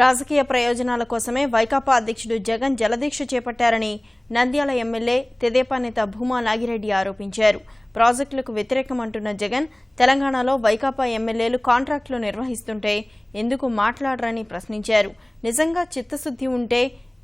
రాజకీయ ప్రయోజనాల కోసమే వైకాపా అధ్యక్షుడు జగన్ జలదీక్ష చేపట్టారని నంద్యాల ఎమ్మెల్యే తెదేపా నేత భూమా నాగిరెడ్డి ఆరోపించారు. ప్రాజెక్టులకు వ్యతిరేకమంటున్న జగన్ తెలంగాణలో వైకాపా ఎమ్మెల్యేలు కాంట్రాక్టులు నిర్వహిస్తుంటే ఎందుకు మాట్లాడరని ప్రశ్నించారు. నిజంగా చిత్తశుద్ధి ఉంటే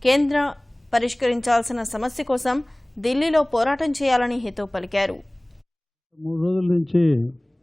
కేంద్ర పరిష్కరించాల్సిన సమస్య కోసం ఢిల్లీలో పోరాటం చేయాలని హితవు పలికారు. మూడు రోజుల నుంచి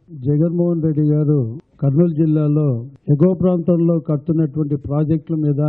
జగన్మోహన్ రెడ్డి గారు కర్నూలు జిల్లాలో ఎగువ ప్రాంతంలో కడుతున్నటువంటి ప్రాజెక్టుల మీద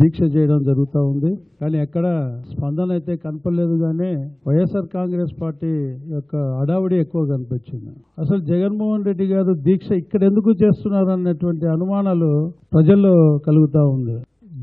దీక్ష చేయడం జరుగుతూ ఉంది. కానీ ఎక్కడ స్పందన అయితే కనపడలేదు కానీ వైఎస్ఆర్ కాంగ్రెస్ పార్టీ యొక్క అడావుడి ఎక్కువ కనిపించింది. అసలు జగన్మోహన్ రెడ్డి గారు దీక్ష ఇక్కడ ఎందుకు చేస్తున్నారు అన్నటువంటి అనుమానాలు ప్రజల్లో కలుగుతూ ఉంది.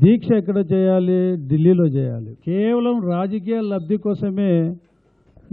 దీక్ష ఎక్కడ చేయాలి? ఢిల్లీలో చేయాలి. కేవలం రాజకీయ లబ్ధి కోసమే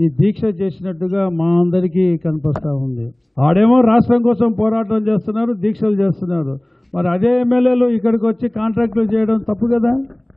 ఈ దీక్ష చేసినట్టుగా మా అందరికీ కనిపిస్తూ ఉంది. ఆడేమో రాష్ట్రం కోసం పోరాటం చేస్తున్నారు దీక్షలు చేస్తున్నారు. మరి అదే ఎమ్మెల్యేలు ఇక్కడికి వచ్చి కాంట్రాక్టులు చేయడం తప్పు కదా?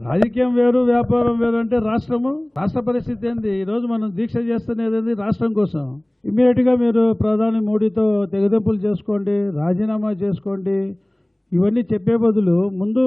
రాజకీయం వేరు వ్యాపారం వేరు అంటే రాష్ట్రము. రాష్ట్ర పరిస్థితి ఏంది? ఈరోజు మనం దీక్ష చేస్తున్నది ఏంది? రాష్ట్రం కోసం. ఇమ్మీడియట్గా మీరు ప్రధాని మోడీతో తెగదెంపులు చేసుకోండి రాజీనామా చేసుకోండి. ఇవన్నీ చెప్పే బదులు ముందు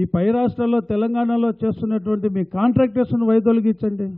ఈ పై రాష్ట్రాల్లో తెలంగాణలో చేస్తున్నటువంటి మీ కాంట్రాక్టర్స్ను వైదొలిగించండి